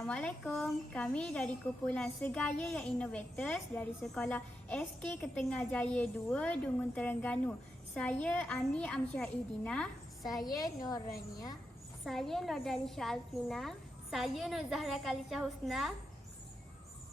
Assalamualaikum. Kami dari kumpulan Segaya yang Innovators dari Sekolah SK Ketengah Jaya 2 Dungun Terengganu. Saya Ani Amsyahidina. Saya Norania. Saya Nordanisha Alfina. Saya Nur Zahra Kalisha Husna.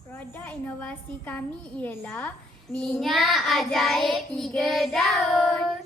Produk inovasi kami ialah minyak ajaib tiga daun.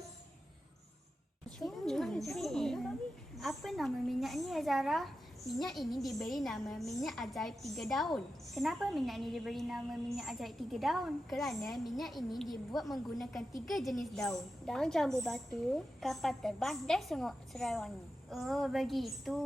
Apa nama minyak ni Azara? Minyak ini diberi nama minyak ajaib tiga daun Kenapa minyak ni diberi nama minyak ajaib tiga daun? kerana minyak ini dibuat menggunakan tiga jenis daun. Daun jambu batu, kapal terbang dan sengok serai wangi. Oh, begitu.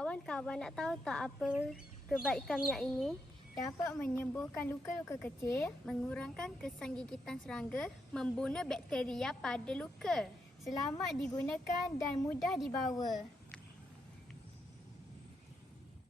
Kawan-kawan nak tahu tak apa kebaikan minyak ini? Dapat menyembuhkan luka-luka kecil, Mengurangkan kesan gigitan serangga, membunuh bakteria pada luka. selamat digunakan dan mudah dibawa.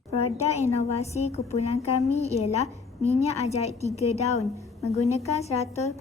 Produk inovasi kumpulan kami ialah minyak ajaib tiga daun menggunakan 100%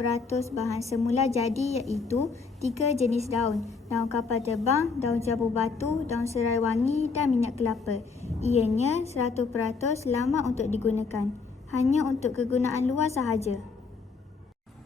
bahan semula jadi iaitu tiga jenis daun. Daun kapal terbang, daun jambu batu, daun serai wangi dan minyak kelapa. Ianya 100% selamat untuk digunakan. Hanya untuk kegunaan luar sahaja.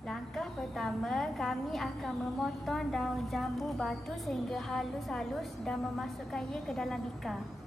Langkah pertama, kami akan memotong daun jambu batu sehingga halus-halus dan memasukkan ia ke dalam bikar.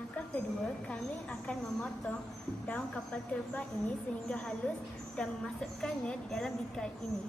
Langkah kedua, kami akan memotong daun kapal terbang ini sehingga halus dan memasukkannya di dalam bikar ini.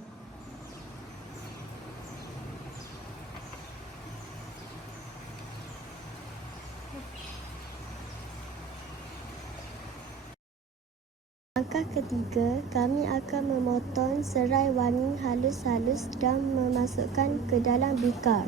Langkah ketiga, kami akan memotong serai wangi halus-halus dan memasukkan ke dalam bikar.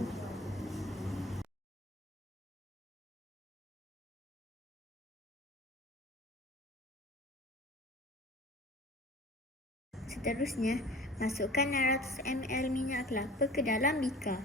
Seterusnya, masukkan 600 ml minyak kelapa ke dalam bikar.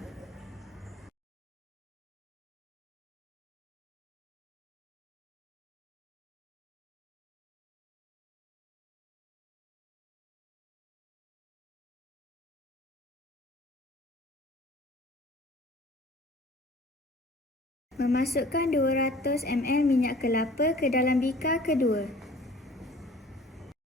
Memasukkan 200 ml minyak kelapa ke dalam bikar kedua.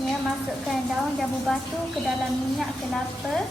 Seterusnya, masukkan daun jambu batu ke dalam minyak kelapa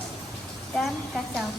dan kacang.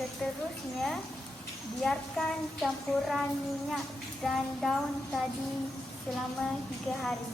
Seterusnya, biarkan campuran minyak dan daun tadi selama 3 hari.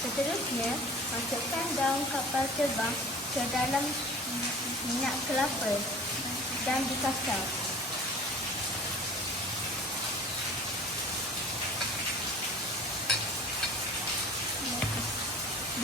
Seterusnya, masukkan daun kapal terbang ke dalam minyak kelapa dan dikacau.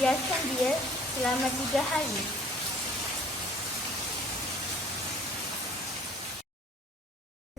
Biarkan dia selama tiga hari.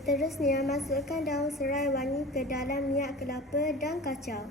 Seterusnya, masukkan daun serai wangi ke dalam minyak kelapa dan kacau.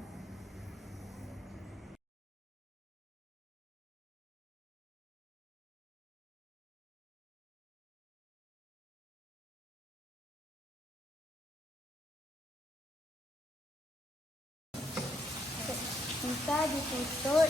Jika ditutup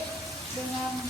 dengan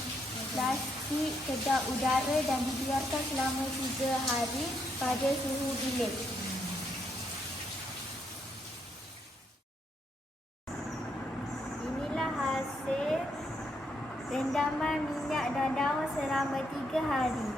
plastik kedap udara dan dibiarkan selama 3 hari pada suhu bilik. Inilah hasil rendaman minyak dan daun selama 3 hari.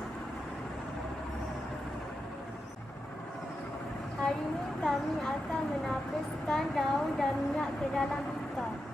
Hari ini kami akan menapaskan daun dan minyak ke dalam bikar.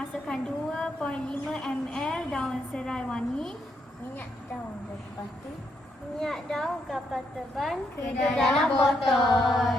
Memasukkan 2.5 ml daun serai wangi Minyak daun lepas tu Minyak daun kapal terbang ke dalam botol.